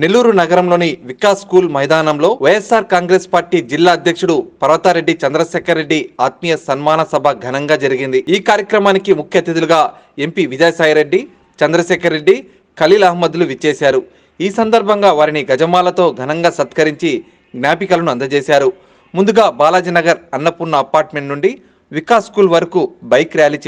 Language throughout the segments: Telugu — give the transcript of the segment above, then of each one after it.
నెల్లూరు నగరంలోని వికాస్ స్కూల్ మైదానంలో వైఎస్ఆర్ కాంగ్రెస్ పార్టీ జిల్లా అధ్యక్షుడు పర్వతారెడ్డి చంద్రశేఖర్ రెడ్డి ఆత్మీయ సన్మాన సభ ఘనంగా జరిగింది. ఈ కార్యక్రమానికి ముఖ్య అతిథులుగా ఎంపీ విజయసాయిరెడ్డి చంద్రశేఖర్ రెడ్డి ఖలీల్ అహ్మద్లు విచ్చేశారు. ఈ సందర్భంగా వారిని గజమాలతో ఘనంగా సత్కరించి జ్ఞాపికలను అందజేశారు. ముందుగా బాలాజీనగర్ అన్నపూర్ణ అపార్ట్మెంట్ నుండి వికాస్ స్కూల్ వరకు బైక్ ర్యాలీ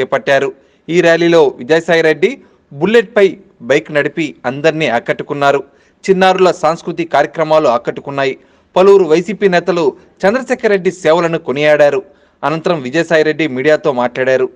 చేపట్టారు. ఈ ర్యాలీలో విజయసాయిరెడ్డి బుల్లెట్పై బైక్ నడిపి అందరినీ ఆకట్టుకున్నారు. చిన్నారుల సాంస్కృతిక కార్యక్రమాలు ఆకట్టుకున్నాయి. పలువురు వైసీపీ నేతలు చంద్రశేఖర్ రెడ్డి సేవలను కొనియాడారు. అనంతరం విజయసాయిరెడ్డి మీడియాతో మాట్లాడారు.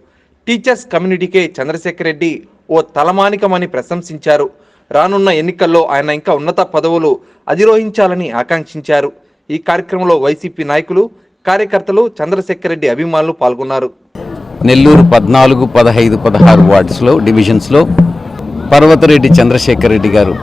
టీచర్స్ కమ్యూనిటీకే చంద్రశేఖర్ రెడ్డి ఓ తలమానికమని ప్రశంసించారు. రానున్న ఎన్నికల్లో ఆయన ఇంకా ఉన్నత పదవులు అధిరోహించాలని ఆకాంక్షించారు. ఈ కార్యక్రమంలో వైసీపీ నాయకులు కార్యకర్తలు చంద్రశేఖర్ రెడ్డి అభిమానులు పాల్గొన్నారు. నెల్లూరు పద్నాలుగు పదహైదు పదహారు వార్డ్స్లో డివిజన్స్లో పర్వతరెడ్డి చంద్రశేఖర్ రెడ్డి గారు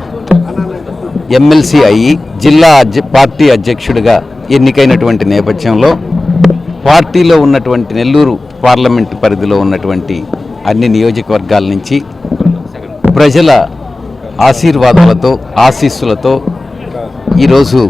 ఎమ్మెల్సీ అయ్యి జిల్లా అధ్య పార్టీ అధ్యక్షుడిగా ఎన్నికైనటువంటి నేపథ్యంలో పార్టీలో ఉన్నటువంటి నెల్లూరు పార్లమెంటు పరిధిలో ఉన్నటువంటి అన్ని నియోజకవర్గాల నుంచి ప్రజల ఆశీర్వాదాలతో ఆశీస్సులతో ఈరోజు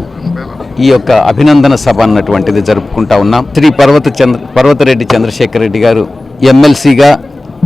ఈ యొక్క అభినందన సభ అన్నటువంటిది జరుపుకుంటా ఉన్నాం. శ్రీ పర్వత చంద్ర పర్వతరెడ్డి చంద్రశేఖర్ రెడ్డి గారు ఎమ్మెల్సీగా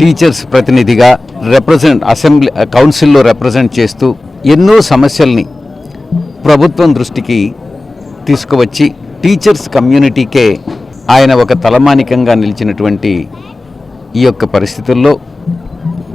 టీచర్స్ ప్రతినిధిగా రిప్రజెంట్ అసెంబ్లీ కౌన్సిల్లో రిప్రజెంట్ చేస్తూ ఎన్నో సమస్యల్ని ప్రభుత్వం దృష్టికి తీసుకువచ్చి టీచర్స్ కమ్యూనిటీకే ఆయన ఒక తలమానికంగా నిలిచినటువంటి ఈ యొక్క పరిస్థితుల్లో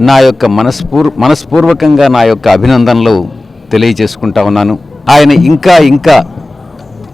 నా యొక్క మనస్పూర్ మనస్పూర్వకంగా నా యొక్క అభినందనలు తెలియజేసుకుంటా ఉన్నాను. ఆయన ఇంకా ఇంకా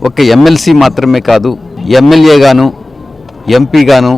ఒక ఎమ్మెల్సీ మాత్రమే కాదు ఎమ్మెల్యేగాను ఎంపీగాను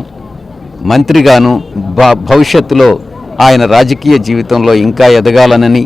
మంత్రిగాను భ- భవిష్యత్తులో ఆయన రాజకీయ జీవితంలో ఇంకా ఎదగాలనని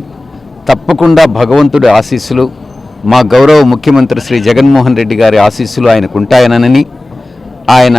తప్పకుండా భగవంతుడి ఆశీస్సులు మా గౌరవ ముఖ్యమంత్రి శ్రీ జగన్మోహన్ రెడ్డి గారి ఆశీస్సులు ఆయనకు ఉంటాయనని ఆయన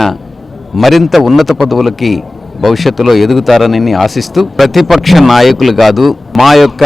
మరింత ఉన్నత పదవులకి భవిష్యత్తులో ఎదుగుతారని ఆశిస్తూ ప్రతిపక్ష నాయకులు కాదు మా యొక్క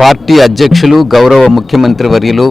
పార్టీ అధ్యక్షులు గౌరవ ముఖ్యమంత్రి వర్యులు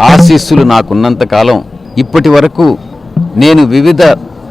ఆశీస్సులు నాకున్నంత కాలం ఇప్పటి వరకు నేను వివిధ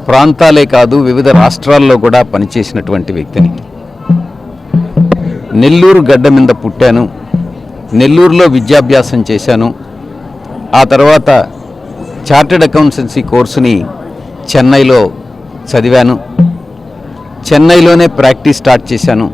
ప్రాంతాలే కాదు వివిధ రాష్ట్రాల్లో కూడా పనిచేసినటువంటి వ్యక్తిని. నెల్లూరు గడ్డ మీద పుట్టాను. నెల్లూరులో విద్యాభ్యాసం చేశాను. ఆ తర్వాత చార్టెడ్ అకౌంటెన్సీ కోర్సుని చెన్నైలో చదివాను. చెన్నైలోనే ప్రాక్టీస్ స్టార్ట్ చేశాను.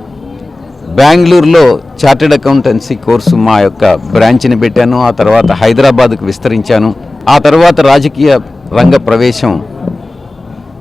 బెంగళూరులో చార్టెడ్ అకౌంటెన్సీ కోర్సు మా యొక్క బ్రాంచ్ని పెట్టాను. ఆ తర్వాత హైదరాబాద్కు విస్తరించాను. ఆ తర్వాత రాజకీయ రంగ ప్రవేశం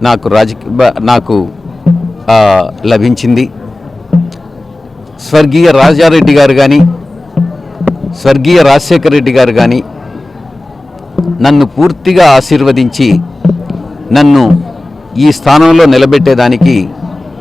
నాకు రాజకీయ నాకు లభించింది. స్వర్గీయ రాజారెడ్డి గారు కానీ స్వర్గీయ రాజశేఖర రెడ్డి గారు కానీ నన్ను పూర్తిగా ఆశీర్వదించి నన్ను ఈ స్థానంలో నిలబెట్టేదానికి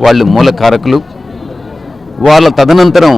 వాళ్ళు మూలకారకులు వాళ్ళ తదనంతరం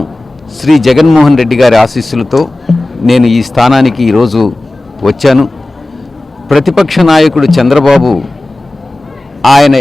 శ్రీ జగన్మోహన్ రెడ్డి గారి ఆశీస్సులతో నేను ఈ స్థానానికి ఈరోజు వచ్చాను. ప్రతిపక్ష నాయకుడు చంద్రబాబు ఆయన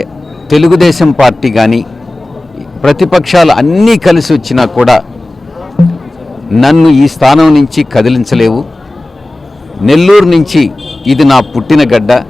తెలుగుదేశం పార్టీ కానీ ప్రతిపక్షాలు అన్నీ కలిసి వచ్చినా కూడా నన్ను ఈ స్థానం నుంచి కదిలించలేవు. నెల్లూరు నుంచి ఇది నా పుట్టిన గడ్డ.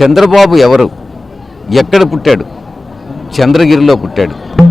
చంద్రబాబు ఎవరు? ఎక్కడ పుట్టాడు? చంద్రగిరిలో పుట్టాడు.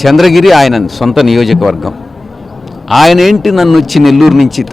చంద్రగిరి ఆయన సొంత నియోజకవర్గం. ఆయన ఏంటి నన్ను వచ్చి నెల్లూరు నుంచి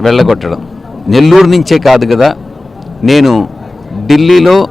వెళ్ళగొట్టడం? నెల్లూరు నుంచే కాదు కదా. నేను ఢిల్లీలో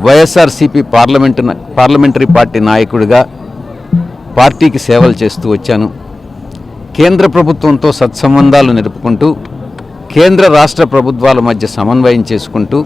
వైఎస్ఆర్సీపీ పార్లమెంటు పార్లమెంటరీ పార్టీ నాయకుడిగా పార్టీకి సేవలు చేస్తూ వచ్చాను. కేంద్ర ప్రభుత్వంతో సత్సంబంధాలు నిలుపుకుంటూ కేంద్ర రాష్ట్ర ప్రభుత్వాల మధ్య సమన్వయం చేసుకుంటూ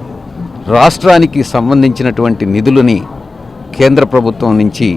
రాష్ట్రానికి సంబంధించినటువంటి నిధులని కేంద్ర ప్రభుత్వం నుంచి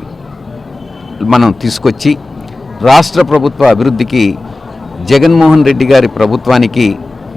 మనం తీసుకొచ్చి రాష్ట్ర ప్రభుత్వ అభివృద్ధికి జగన్మోహన్ రెడ్డి గారి ప్రభుత్వానికి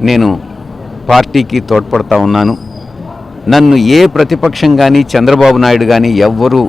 నేను పార్టీకి తోడ్పడతా ఉన్నాను. నన్ను ఏ ప్రతిపక్షం కానీ చంద్రబాబు నాయుడు కానీ ఎవ్వరూ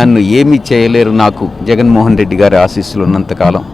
నన్ను ఏమీ చేయలేరు నాకు జగన్మోహన్ రెడ్డి గారి ఆశీస్సులు ఉన్నంతకాలం.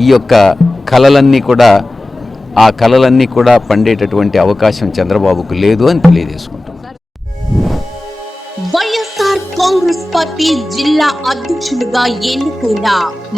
ఈ యొక్క కళలన్నీ కూడా ఆ కళలన్నీ కూడా పండేటటువంటి అవకాశం చంద్రబాబుకు లేదు అని తెలియజేసుకుంటాం వైఎస్ఆర్ కాంగ్రెస్ పార్టీ జిల్లా అధ్యక్షులుగా ఎన్నికైన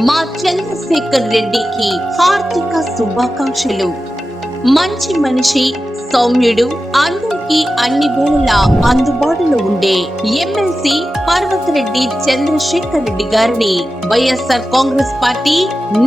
మా చంద్రశేఖర్ రెడ్డికి హార్దిక శుభాకాంక్షలు. మంచి మనిషి సౌమ్యుడు అందరికీ అన్ని వేళలా అందుబాటులో ఉండే ఎమ్మెల్సీ పర్వతిరెడ్డి చంద్రశేఖర్ రెడ్డి గారిని వైఎస్ఆర్ కాంగ్రెస్ పార్టీ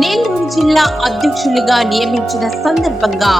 నెల్లూరు జిల్లా అధ్యక్షులుగా నియమించిన సందర్భంగా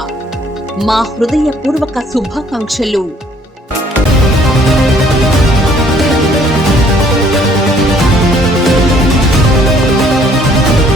మా హృదయపూర్వక శుభాకాంక్షలు.